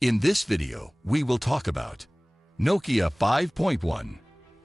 In this video, we will talk about Nokia 5.1.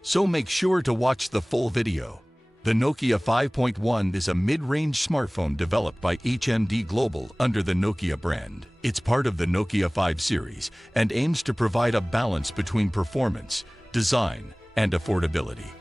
So make sure to watch the full video. The Nokia 5.1 is a mid-range smartphone developed by HMD Global under the Nokia brand. It's part of the Nokia 5 series and aims to provide a balance between performance, design, and affordability.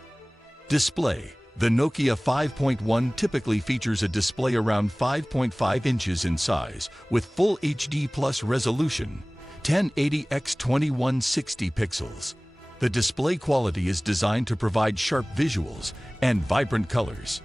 Display The Nokia 5.1 typically features a display around 5.5 inches in size with full HD plus resolution, 1080x2160 pixels. The display quality is designed to provide sharp visuals and vibrant colors.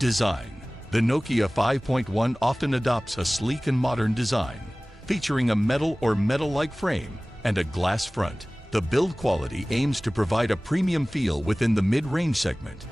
Design The Nokia 5.1 often adopts a sleek and modern design, featuring a metal or metal-like frame and a glass front. The build quality aims to provide a premium feel within the mid-range segment.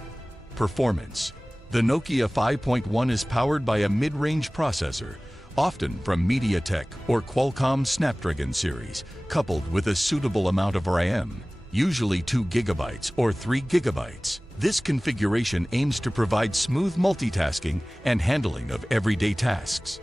Performance The Nokia 5.1 is powered by a mid-range processor, often from MediaTek or Qualcomm Snapdragon series, coupled with a suitable amount of RAM, usually 2 gigabytes or 3 gigabytes. This configuration aims to provide smooth multitasking and handling of everyday tasks.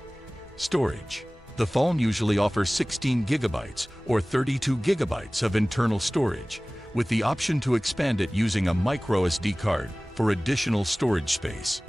Storage the phone usually offers 16 gigabytes or 32 gigabytes of internal storage, with the option to expand it using a micro SD card for additional storage space.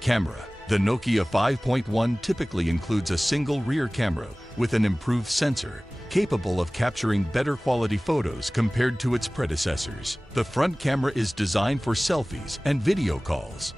Camera The Nokia 5.1 typically includes a single rear camera with an improved sensor capable of capturing better quality photos compared to its predecessors. The front camera is designed for selfies and video calls.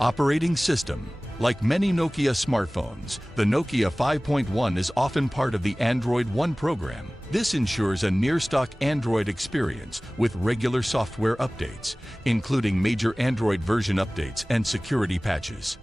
Operating system like many Nokia smartphones, the Nokia 5.1 is often part of the Android One program. This ensures a near-stock Android experience with regular software updates, including major Android version updates and security patches.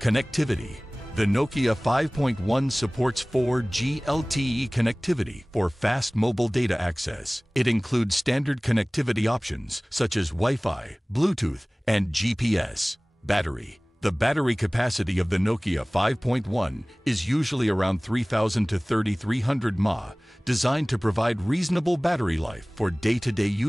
Connectivity the Nokia 5.1 supports 4G LTE connectivity for fast mobile data access. It includes standard connectivity options such as Wi-Fi, Bluetooth, and GPS. Battery the battery capacity of the Nokia 5.1 is usually around 3000 to 3300 mAh, designed to provide reasonable battery life for day-to-day -day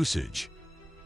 usage.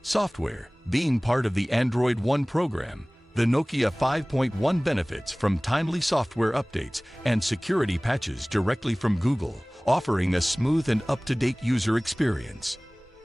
Software, being part of the Android One program, the Nokia 5.1 benefits from timely software updates and security patches directly from Google, offering a smooth and up-to-date user experience.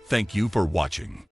Thank you for watching.